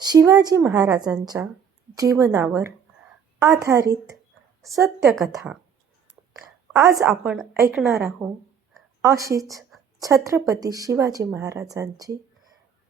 शिवाजी महाराजांच्या जीवनावर आधारित सत्यकथा. आज आपण ऐकणार आहोत अशीच छत्रपती शिवाजी महाराजांची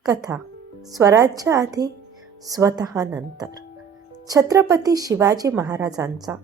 कथा. स्वराज्य आधी स्वतः नंतर. छत्रपती शिवाजी महाराजांचा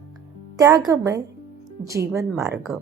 त्यागमय जीवन मार्ग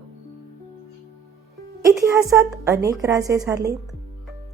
इतिहासात अनेक राजे झालेत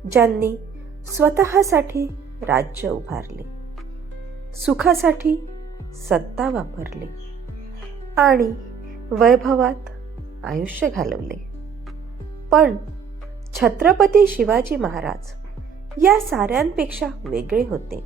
ज्यांनी स्वतःसाठी राज्य उभारले. सुखासाठी सत्ता वापरली आणि वैभवात आयुष्य घालवले. पण छत्रपती शिवाजी महाराज या साऱ्यांपेक्षा वेगळे होते.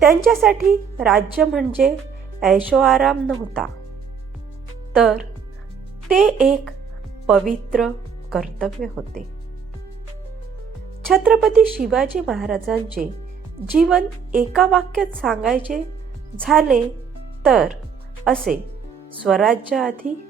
त्यांच्यासाठी राज्य म्हणजे ऐशो आराम नव्हता. तर ते एक पवित्र कर्तव्य होते. छत्रपती शिवाजी महाराजांचे जीवन एका वाक्यात सांगायचे झाले तर असे स्वराज्य आधी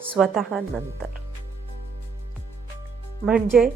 स्वतः नंतर म्हणजे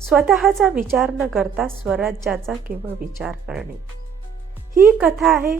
स्वतःचा विचार न करता स्वराज्याचा केवळ विचार करणे. ही कथा आहे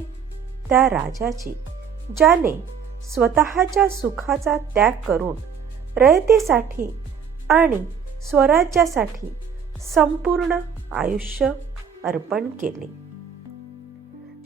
त्या राजाची ज्याने स्वतःच्या सुखाचा त्याग करून रयतेसाठी आणि स्वराज्यासाठी संपूर्ण आयुष्य अर्पण केले.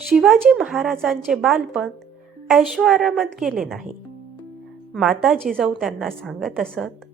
शिवाजी महाराजांचे बालपण ऐशोआरामात गेले नाही. माता जिजाऊ त्यांना सांगत असत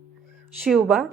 शिवबा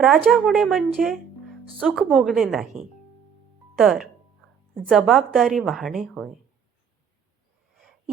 राजा होणे म्हणजे सुख भोगणे नाही तर जबाबदारी वाहणे होय.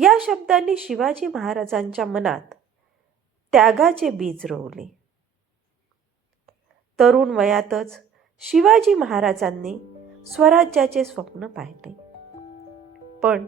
या शब्दांनी शिवाजी महाराजांच्या मनात त्यागाचे बीज रोवले. तरुण वयातच शिवाजी महाराजांनी स्वराज्याचे स्वप्न पाहिले. पण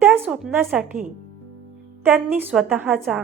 त्या स्वप्नासाठी त्यांनी स्वतःचा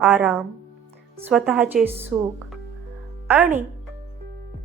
आराम स्वतःचे सुख आणि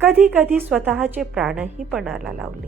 कधी कधी स्वतःचे प्राणही पणाला लावले.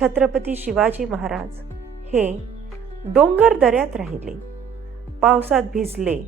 छत्रपती शिवाजी महाराज हे डोंगर दऱ्यात राहिले. पावसात भिजले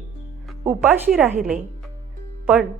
उपाशी राहिले पण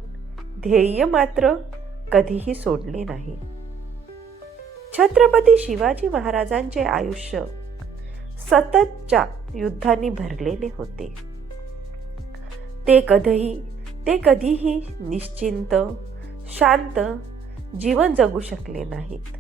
ध्येय मात्र कधीही सोडले नाही. छत्रपती शिवाजी महाराजांचे आयुष्य सततच्या युद्धांनी भरलेले होते. ते कधीही ते कधीही निश्चिंत शांत जीवन जगू शकले नाहीत.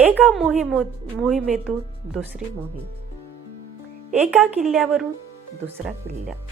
एका मोहिम मोहिमेतून दुसरी मोहीम एका किल्ल्यावरून दुसरा किल्ला.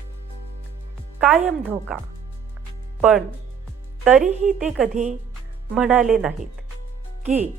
कायम धोका. पण तरीही ते कधी म्हणाले नाहीत की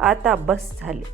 आता बस झाले.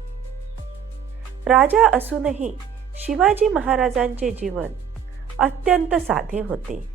राजा असूनही शिवाजी महाराजांचे जीवन अत्यंत साधे होते.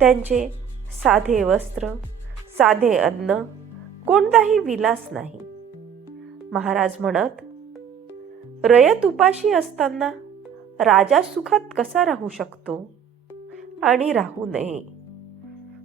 त्यांचे साधे वस्त्र साधे अन्न कोणताही विलास नाही. महाराज म्हणत रयत उपाशी असताना राजा सुखात कसा राहू शकतो? आणि राहू नये.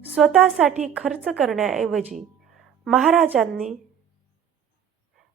स्वतःसाठी खर्च करण्याऐवजी महाराजांनी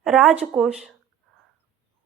राजकोष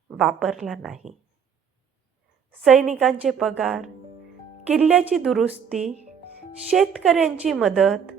वापरला नाही. सैनिकांचे पगार किल्ल्याची दुरुस्ती शेतकऱ्यांची मदत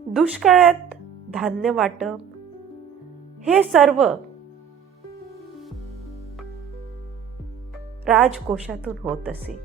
दुष्काळात धान्य वाटप हे सर्व राजकोषातून होत असे.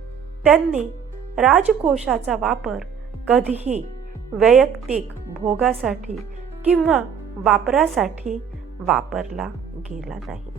त्यांनी राजकोषाचा वापर कधीही वैयक्तिक भोगासाठी किंवा वापरासाठी वापरला गेला नाही.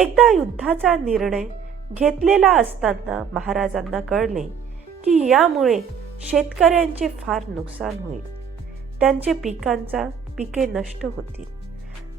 एकदा युद्धाचा निर्णय घेतलेला असताना महाराजांना कळले की यामुळे शेतकऱ्यांचे फार नुकसान होईल. त्यांचे पिकांचा पिके नष्ट होतील.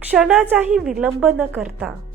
क्षणाचाही विलंब न करता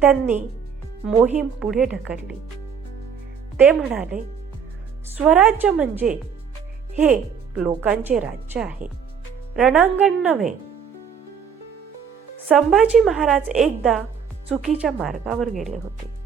त्यांनी मोहीम पुढे ढकलली. ते म्हणाले स्वराज्य म्हणजे हे लोकांचे राज्य आहे. रणांगण नव्हे. संभाजी महाराज एकदा चुकीच्या मार्गावर गेले होते.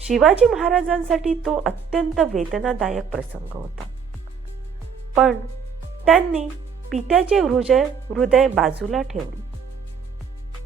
शिवाजी महाराजांसाठी तो अत्यंत वेदनादायक प्रसंग होता. पण त्यांनी पित्याचे हृदय हृदय बाजूला ठेवले.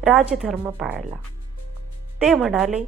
राजधर्म पाळला. ते म्हणाले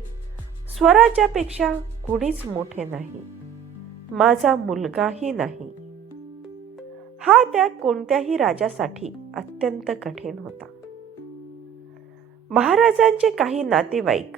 स्वराज्यापेक्षा कुणीच मोठे नाही. माझा मुलगाही नाही. हा त्याग कोणत्याही राजासाठी अत्यंत कठीण होता. महाराजांचे काही नातेवाईक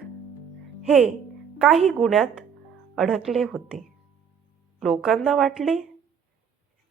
हे काही गुन्ह्यात अडकले होते. लोकांना वाटले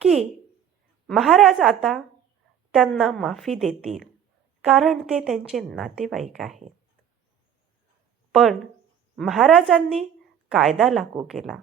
की महाराज आता त्यांना माफी देतील कारण ते त्यांचे नातेवाईक आहेत. पण महाराजांनी कायदा लागू केला.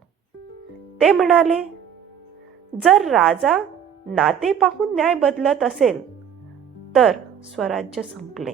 ते म्हणाले जर राजा नाते पाहून न्याय बदलत असेल तर स्वराज्य संपले.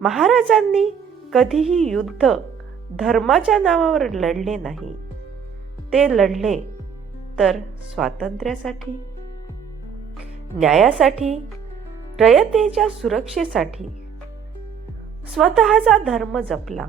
महाराजांनी कधीही युद्ध धर्माच्या नावावर लढले नाही. ते लढले तर स्वातंत्र्यासाठी न्यायासाठी रयतेच्या सुरक्षेसाठी. स्वतःचा धर्म जपला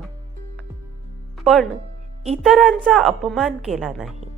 पण इतरांचा अपमान केला नाही.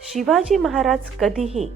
शिवाजी महाराज कधीही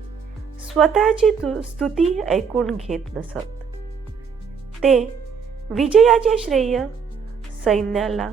स्वतःची तु- स्तुती ऐकून घेत नसत. ते विजयाचे श्रेय सैन्याला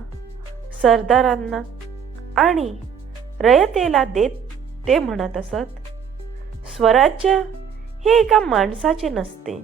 सरदारांना आणि रयतेला देत ते म्हणत असत स्वराज्य हे एका माणसाचे नसते.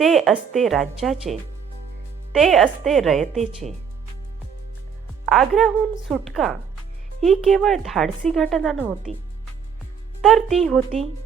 ते असते राज्याचे ते असते रयतेचे. आग्र्याहून सुटका ही केवळ धाडसी घटना नव्हती तर ती होती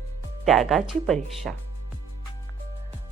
त्यागाची परीक्षा.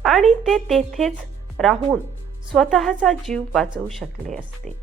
आणि ते तेथेच राहून स्वतःचा जीव वाचवू शकले असते.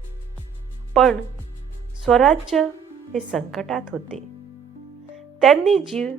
पण स्वराज्य हे संकटात होते. त्यांनी जीव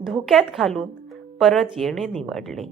धोक्यात घालून परत येणे निवडले.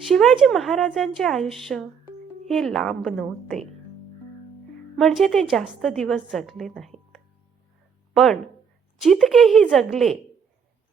शिवाजी महाराजांचे आयुष्य हे लांब नव्हते. म्हणजे ते जास्त दिवस जगले नाहीत. पण जितकेही जगले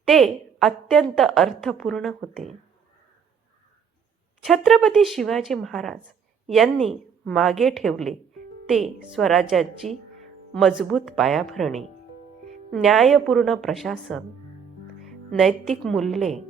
ते अत्यंत अर्थपूर्ण होते. छत्रपती शिवाजी महाराज यांनी मागे ठेवले ते स्वराज्याची मजबूत पायाभरणी न्यायपूर्ण प्रशासन नैतिक मूल्ये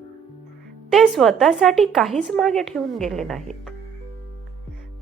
ते स्वतःसाठी काहीच मागे ठेवून गेले नाहीत.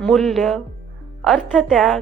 मूल्य अर्थत्याग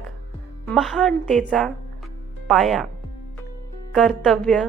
महानतेचा पाया कर्तव्य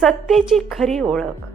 सत्तेची खरी ओळख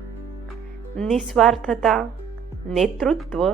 निस्वार्थता नेतृत्व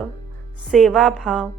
सेवाभाव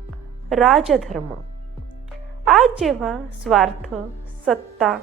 राजधर्म. आज जेव्हा स्वार्थ सत्ता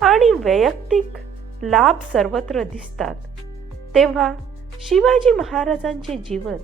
आणि वैयक्तिक लाभ सर्वत्र दिसतात तेव्हा शिवाजी महाराजांचे जीवन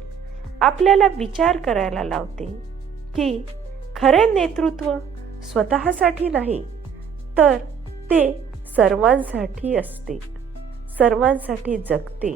आपल्याला विचार करायला लावते की खरे नेतृत्व स्वतःसाठी नाही तर ते सर्वांसाठी असते सर्वांसाठी जगते.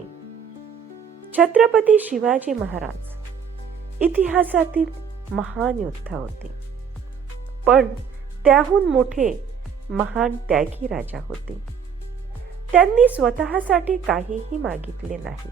छत्रपती शिवाजी महाराज इतिहासातील महान योद्धा होते. पण त्याहून मोठे महान त्यागी राजा होते. त्यांनी स्वतःसाठी काहीही मागितले नाही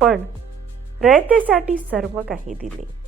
पण रयतेसाठी सर्व काही दिले.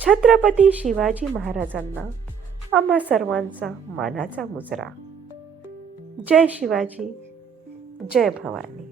छत्रपती शिवाजी महाराजांना आम्हा सर्वांचा मानाचा मुजरा. जय शिवाजी जय भवानी.